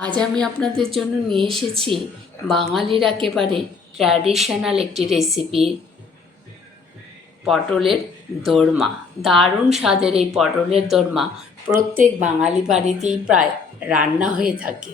আজ আমি আপনাদের জন্য নিয়ে এসেছি বাঙালির একেবারে ট্র্যাডিশনাল একটি রেসিপি পটলের দোরমা। দারুণ স্বাদের এই পটলের দোরমা প্রত্যেক বাঙালি বাড়িতেই প্রায় রান্না হয়ে থাকে।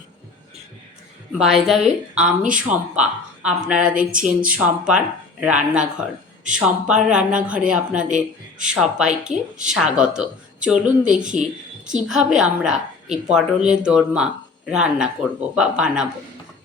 বাই দ্য ওয়ে আমি শম্পা। আপনারা দেখছেন শম্পার রান্নাঘর। শম্পার রান্নাঘরে আপনাদের সবাইকে স্বাগত। চলুন দেখি কীভাবে আমরা এই পটলের দোরমা রান্না করব বা বানাবো।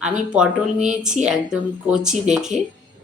আমি পটল নিয়েছি একদম কচি দেখে,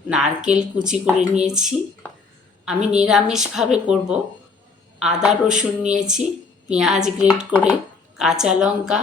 নারকেল কুচি করে নিয়েছি। আমি নিরামিষভাবে করব। আদা রসুন নিয়েছি, পেঁয়াজ গ্রেট করে কাঁচা লঙ্কা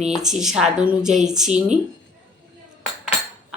নিয়েছি, স্বাদ অনুযায়ী চিনি।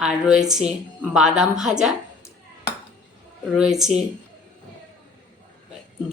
আর রয়েছে বাদাম ভাজা, রয়েছে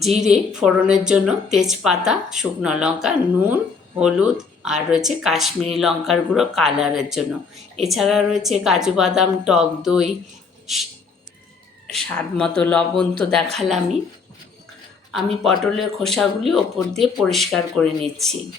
জিরে ফোড়নের জন্য তেজপাতা, শুকনো লঙ্কা, নুন, হলুদ আর রয়েছে কাশ্মীরি লঙ্কার গুঁড়ো কালারের জন্য। এছাড়া রয়েছে কাজু বাদাম, টক দই স্বাদ মতো লবণ তো দেখালামই। আমি পটলের খোসাগুলি ওপর দিয়ে পরিষ্কার করে নিচ্ছি।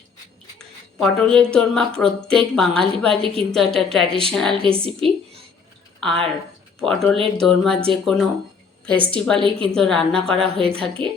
পটলের দোরমা প্রত্যেক বাঙালি বাড়ি কিন্তু একটা ট্র্যাডিশনাল রেসিপি। আর পটলের দোরমা যে কোনো ফেস্টিভ্যালেই কিন্তু রান্না করা হয়ে থাকে।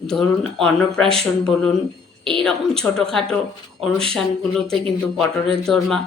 ধরুন অন্নপ্রাশন বলুন এই রকম ছোটোখাটো অনুষ্ঠানগুলোতে কিন্তু পটলের দোরমা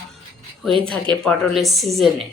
হয়ে থাকে পটলের সিজনে।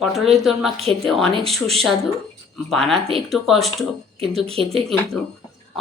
পটলের দোরমা খেতে অনেক সুস্বাদু, বানাতে একটু কষ্ট, কিন্তু খেতে কিন্তু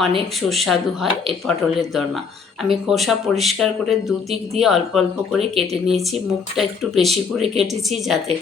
অনেক সুস্বাদু হয় এই পটলের দোরমা। আমি খোসা পরিষ্কার করে দুদিক দিয়ে অল্প অল্প করে কেটে নিয়েছি, মুখটা একটু বেশি করে কেটেছি যাতে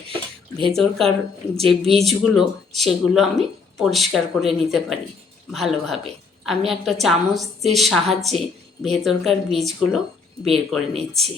ভেতরকার যে বীজগুলো, সেগুলো আমি পরিষ্কার করে নিতে পারি ভালোভাবে। আমি একটা চামচের সাহায্যে ভেতরকার বীজগুলো বের করে নিচ্ছি।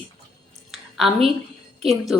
আমি কিন্তু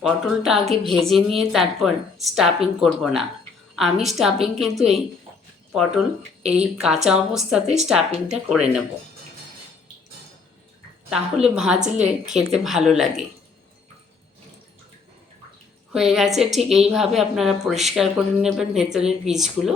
পটলটা আগে ভেজে নিয়ে তারপর স্টাফিং করব না। আমি স্টাফিং কিন্তু এই পটল এই কাঁচা অবস্থাতে স্টাফিংটা করে নেব। তাহলে ভাজলে খেতে ভালো লাগে। হয়ে গেছে, ঠিক এইভাবে আপনারা পরিষ্কার করে নেবেন ভেতরের বীজগুলো।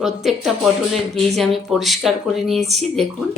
প্রত্যেকটা পটলের বীজ আমি পরিষ্কার করে নিয়েছি, দেখুন।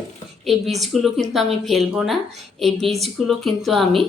এই বীজগুলো কিন্তু আমি ফেলব না। এই বীজগুলো কিন্তু আমি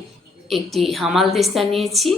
একটি হামাল দিস্তা নিয়েছি।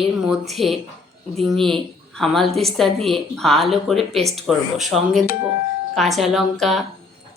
এর মধ্যে দিয়ে হামাল দিস্তা দিয়ে ভালো করে পেস্ট করব। সঙ্গে দেবো কাঁচা লঙ্কা,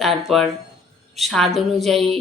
তারপর স্বাদ অনুযায়ী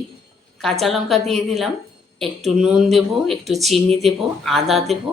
কাঁচা লঙ্কা দিয়ে দিলাম। একটু নুন দেব, একটু চিনি দেব, আদা দেব,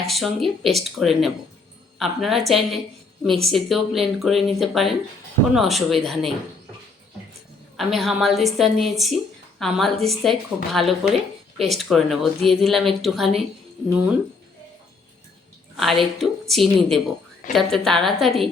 একসঙ্গে পেস্ট করে নেব। আপনারা চাইলে মিক্সিতেও ব্লেন্ড করে নিতে পারেন, কোনো অসুবিধা নেই। আমি হামাল দিস্তা নিয়েছি, হামাল দিস্তায় খুব ভালো করে পেস্ট করে নেব। দিয়ে দিলাম একটুখানি নুন আর একটু চিনি দেব, যাতে তাড়াতাড়ি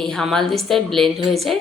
এই হামাল দিস্তায় ব্লেন্ড হয়ে যায়।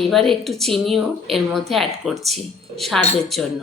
এইবারে একটু চিনিও এর মধ্যে অ্যাড করছি স্বাদের জন্য।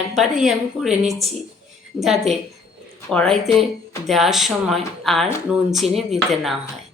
একবারেই আমি করে নিচ্ছি, যাতে কড়াইতে দেওয়ার সময় আর নুন, চিনি দিতে না হয়।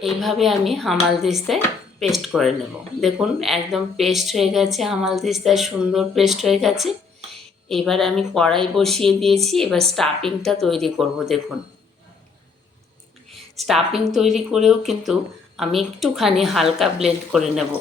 এইভাবে আমি হামাল দিস্তায় পেস্ট করে নেব। দেখুন, একদম পেস্ট হয়ে গেছে, হামাল দিস্তায় সুন্দর পেস্ট হয়ে গেছে। এবার আমি কড়াই বসিয়ে দিয়েছি, এবার স্টাফিংটা তৈরি করব, দেখুন। স্টাফিং তৈরি করেও কিন্তু আমি একটুখানি হালকা ব্লেন্ড করে নেব,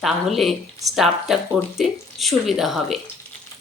তাহলে স্টাফটা করতে সুবিধা হবে।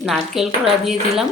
নারকেল কোড়া দিয়ে দিলাম।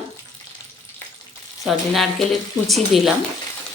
সরি নারকেলের কুচি দিলাম।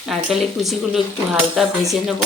নারকেলের কুচিগুলো একটু হালকা ভেজে নেব।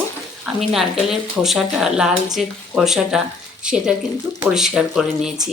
আমি নারকেলের খোসাটা, লাল যে খোসাটা, সেটা কিন্তু পরিষ্কার করে নিয়েছি।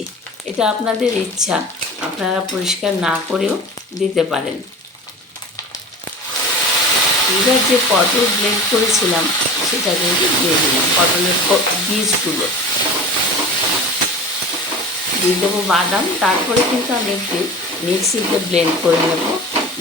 এটা আপনাদের ইচ্ছা, আপনারা পরিষ্কার না করেও দিতে পারেন। এবার যে পটল ব্লেন্ড করেছিলাম, সেটা কিন্তু দিয়ে দিলাম পটলের বীজগুলো। দিয়ে দেবো বাদাম, তারপরে কিন্তু আমি একটু মিক্সিতে ব্লেন্ড করে নেব।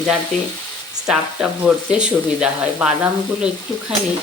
যাতে স্টাফটা ভরতে সুবিধা হয়। বাদামগুলো একটুখানি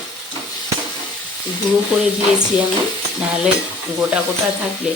গুঁড়ো করে দিয়েছি আমি, নাহলে গোটা গোটা থাকলে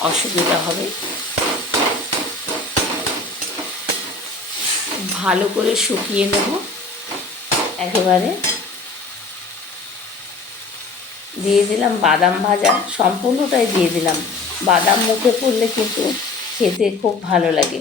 অসুবিধা হবে। ভালো করে শুকিয়ে নেব। একেবারে দিয়ে দিলাম বাদাম ভাজা, সম্পূর্ণটাই দিয়ে দিলাম। বাদাম মুখে পড়লে কিন্তু খেতে খুব ভালো লাগে।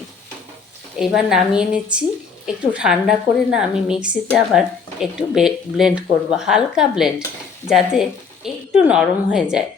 এবার নামিয়ে নিচ্ছি। একটু ঠান্ডা করে না আমি মিক্সিতে আবার একটু ব্লেন্ড করব, হালকা ব্লেন্ড যাতে একটু নরম হয়ে যায়।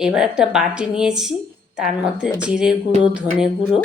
এবার একটা বাটি নিয়েছি, তার মধ্যে জিরে গুঁড়ো, ধনে গুঁড়ো,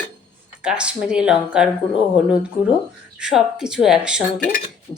কাশ্মীরি লঙ্কার গুঁড়ো, হলুদ গুঁড়ো সব কিছু একসঙ্গে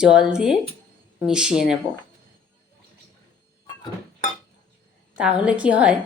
জল দিয়ে মিশিয়ে নেব। তাহলে কি হয়,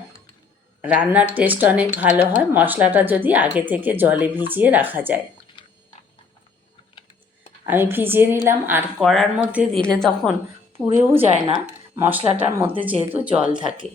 রান্নার টেস্ট অনেক ভালো হয়, মশলাটা যদি আগে থেকে জলে ভিজিয়ে রাখা যায়। আমি ভিজিয়ে নিলাম আর কড়ার মধ্যে দিলে তখন পুড়েও যায় না। মশলাটার মধ্যে যেহেতু জল থাকে।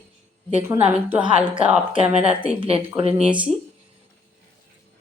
দেখুন, আমি একটু হালকা অফ ক্যামেরাতেই ব্লেন্ড করে নিয়েছি।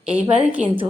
এইবারে কিন্তু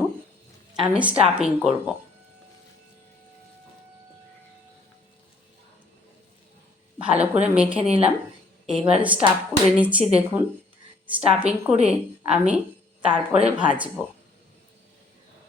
আমি স্টাফিং করব। ভালো করে মেখে নিলাম। এইবারে স্টাফ করে নিচ্ছি, দেখুন। স্টাফিং করে আমি তারপরে ভাজবো।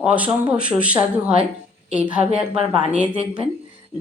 অসম্ভব সুস্বাদু হয়। এইভাবে একবার বানিয়ে দেখবেন।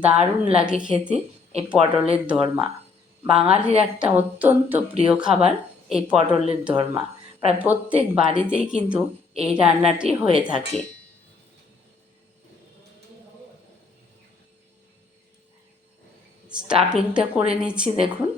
দারুণ লাগে খেতে এই পটলের দরমা। বাঙালির একটা অত্যন্ত প্রিয় খাবার এই পটলের দরমা। প্রায় প্রত্যেক বাড়িতেই কিন্তু এই রান্নাটি হয়ে থাকে। স্টাফিংটা করে নিচ্ছি দেখুন।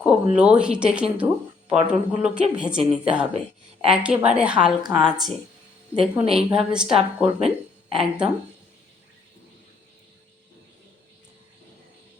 খুব লো হিটে কিন্তু পটলগুলোকে ভেজে নিতে হবে। একেবারে হালকা আছে দেখুন এইভাবে স্টাফ করবেন। একদম।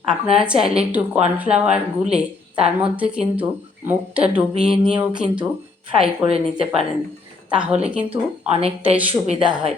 আপনারা চাইলে একটু কর্নফ্লাওয়ার গুলে তার মধ্যে কিন্তু মুখটা ডুবিয়ে নিয়েও কিন্তু ফ্রাই করে নিতে পারেন। তাহলে কিন্তু অনেকটাই সুবিধা হয়।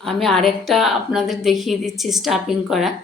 আমি আরেকটা আপনাদের দেখিয়ে দিচ্ছি স্টাফিং করা।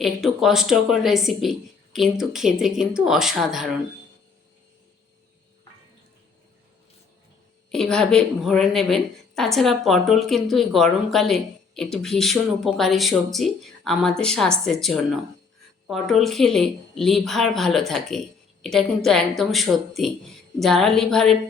একটু কষ্টকর রেসিপি কিন্তু খেতে কিন্তু অসাধারণ। এইভাবে ভরে নেবেন। তাছাড়া পটল কিন্তু এই গরমকালে একটি ভীষণ উপকারী সবজি আমাদের স্বাস্থ্যের জন্য। পটল খেলে লিভার ভালো থাকে। এটা কিন্তু একদম সত্যি। যারা লিভারের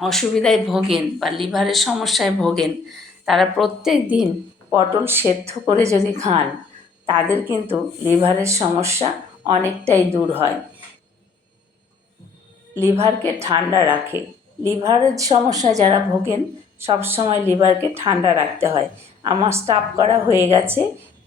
অসুবিধায় ভোগেন বা লিভারের সমস্যায় ভোগেন, তারা প্রত্যেক দিন পটল সেদ্ধ করে যদি খান, তাদের কিন্তু লিভারের সমস্যা অনেকটাই দূর হয়। লিভারকে ঠান্ডা রাখে। লিভারের সমস্যা যারা ভোগেন সব সময় লিভারকে ঠান্ডা রাখতে হয়। আমার স্টাফ করা হয়ে গেছে।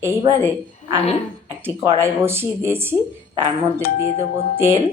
এইবারে আমি একটি কড়াই বসিয়ে দিয়েছি। তার মধ্যে দিয়ে দেবো তেল।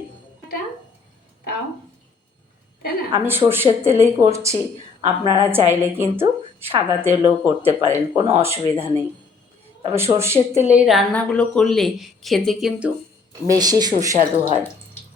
আমি সর্ষের তেলেই করছি। আপনারা চাইলে কিন্তু সাদা তেলও করতে পারেন কোনো অসুবিধা নেই। তবে সর্ষের তেলে এই রান্নাগুলো করলে খেতে কিন্তু বেশি সুস্বাদু হয়।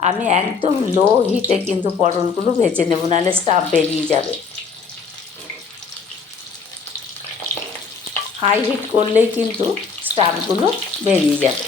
আমি একদম লো হিটে কিন্তু পটলগুলো ভেজে নেব, নাহলে স্টাফ বেরিয়ে যাবে। হাই হিট করলেই কিন্তু স্টাফগুলো বেরিয়ে যাবে।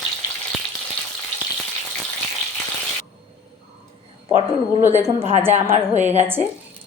পটলগুলো দেখুন ভাজা আমার হয়ে গেছে।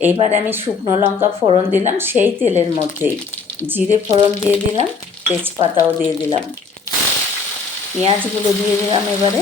এইবার আমি শুকনো লঙ্কা ফোড়ন দিলাম, সেই তেলের মধ্যেই। জিরে ফোড়ন দিয়ে দিলাম, তেজপাতাও দিয়ে দিলাম। পেঁয়াজগুলো দিয়ে দিলাম এবারে।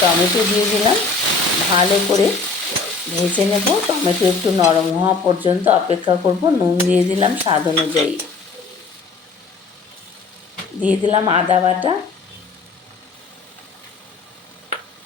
টমেটো দিয়ে দিলাম। ভালো করে ভেজে নেব। টমেটো একটু নরম হওয়া পর্যন্ত অপেক্ষা করব। নুন দিয়ে দিলাম স্বাদ অনুযায়ী। দিয়ে দিলাম আদা বাটা।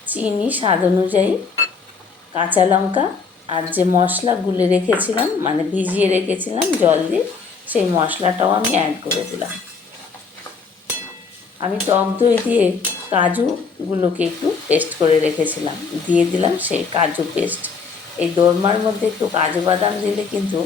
চিনি স্বাদ অনুযায়ী। কাঁচা লঙ্কা। আর যে মশলা গুলে রেখেছিলাম মানে ভিজিয়ে রেখেছিলাম জল দিয়ে, সেই মশলাটাও আমি অ্যাড করে দিলাম। আমি টক দই দিয়ে কাজুগুলোকে একটু পেস্ট করে রেখেছিলাম। দিয়ে দিলাম সেই কাজু পেস্ট এই দোরমার মধ্যে একটু কাজু বাদাম দিলে কিন্তু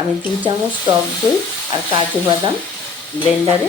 আমি দু চামচ টক দই আর কাজু বাদাম ব্লেন্ডারে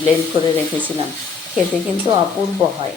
ব্লেন্ড করে রেখেছিলাম। খেতে কিন্তু অপূর্ব হয়।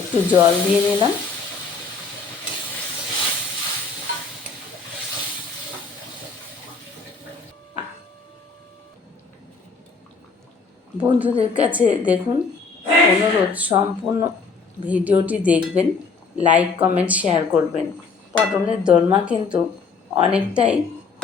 একটু জল দিয়ে নিলাম। বন্ধুদের কাছে দেখুন অনুরোধ, সম্পূর্ণ ভিডিওটি দেখবেন লাইক কমেন্ট শেয়ার করবেন। পটলের দোলমা কিন্তু অনেকটাই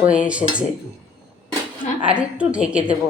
হয়ে এসেছে। আর একটু ঢেকে দেব।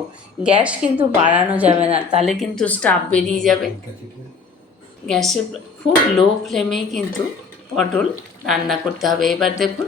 গ্যাস কিন্তু বাড়ানো যাবে না, তাহলে কিন্তু স্টাফ বেরিয়ে যাবে। গ্যাসে খুব লো ফ্লেমেই কিন্তু পটল রান্না করতে হবে। এবার দেখুন,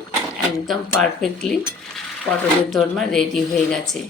একদম পারফেক্টলি পটলের দোরমা রেডি হয়ে গেছে।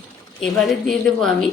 এবারে দিয়ে দেবো আমি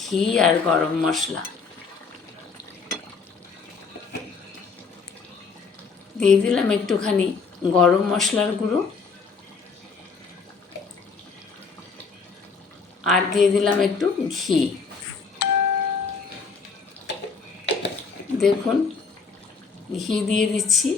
ঘি আর গরম মশলা। দিয়ে দিলাম একটুখানি গরম মশলার গুঁড়ো। আর দিয়ে দিলাম একটু ঘি। দেখুন, ঘি দিয়ে দিচ্ছি।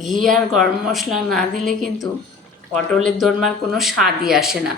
ঘি আর গরম মশলা না দিলে কিন্তু পটলের দোরমার কোনো স্বাদই আসে না।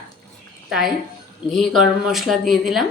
তাই ঘি, গরম মশলা দিয়ে দিলাম।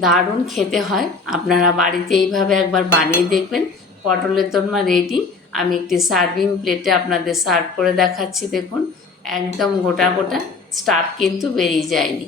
দারুণ খেতে হয়। আপনারা বাড়িতে এইভাবে একবার বানিয়ে দেখবেন। পটলের দোরমা রেডি। আমি একটি সার্ভিং প্লেটে আপনাদের সার্ভ করে দেখাচ্ছি, দেখুন। একদম গোটা গোটা স্টাফ কিন্তু বেরিয়ে যায়নি।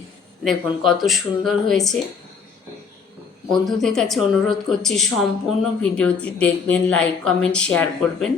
দেখুন কত সুন্দর হয়েছে। বন্ধুদের কাছে অনুরোধ করছি সম্পূর্ণ ভিডিওটি দেখবেন লাইক কমেন্ট শেয়ার করবেন।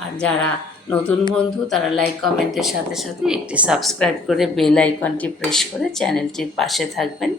আর যারা নতুন বন্ধু, তারা লাইক কমেন্টের সাথে সাথে একটি সাবস্ক্রাইব করে বেল আইকনটি প্রেস করে চ্যানেলটির পাশে থাকবেন।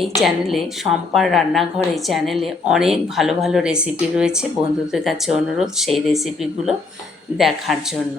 এই চ্যানেলে সম্পার রান্নাঘর এই চ্যানেলে অনেক ভালো ভালো রেসিপি রয়েছে। বন্ধুদের কাছে অনুরোধ সেই রেসিপিগুলো দেখার জন্য।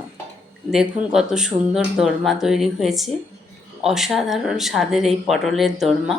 দেখুন কত সুন্দর দোরমা তৈরি হয়েছে। অসাধারণ স্বাদের এই পটলের দোরমা।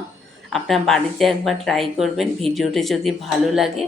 আপনার বাড়িতে একবার ট্রাই করবেন, ভিডিওটি যদি ভালো লাগে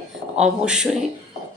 অবশ্যই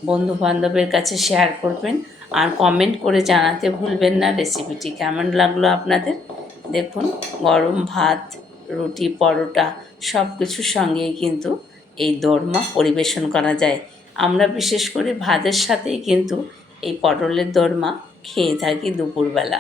বন্ধু বান্ধবের কাছে শেয়ার করবেন। আর কমেন্ট করে জানাতে ভুলবেন না রেসিপিটি কেমন লাগল আপনাদের? দেখুন, গরম ভাত রুটি, পরোটা সব কিছুর সঙ্গেই কিন্তু এই দোরমা পরিবেশন করা যায়। আমরা বিশেষ করে ভাতের সাথেই কিন্তু এই পটলের দোরমা খেয়ে থাকি দুপুরবেলা।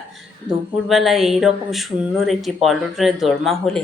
দুপুরবেলা এই রকম সুন্দর একটি পটলের দোরমা হলে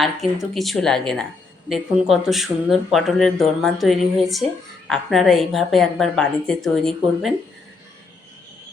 আর কিন্তু কিছু লাগে না। দেখুন কত সুন্দর পটলের দোরমা তৈরি হয়েছে। আপনারা এইভাবে একবার বাড়িতে তৈরি করবেন।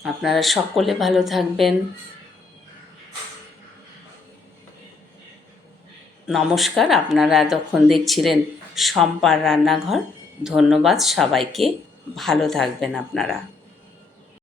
আপনারা সকলে ভালো থাকবেন। নমস্কার আপনারা এতক্ষণ দেখছিলেন সম্পার রান্নাঘর। ধন্যবাদ সবাইকে। ভালো থাকবেন আপনারা।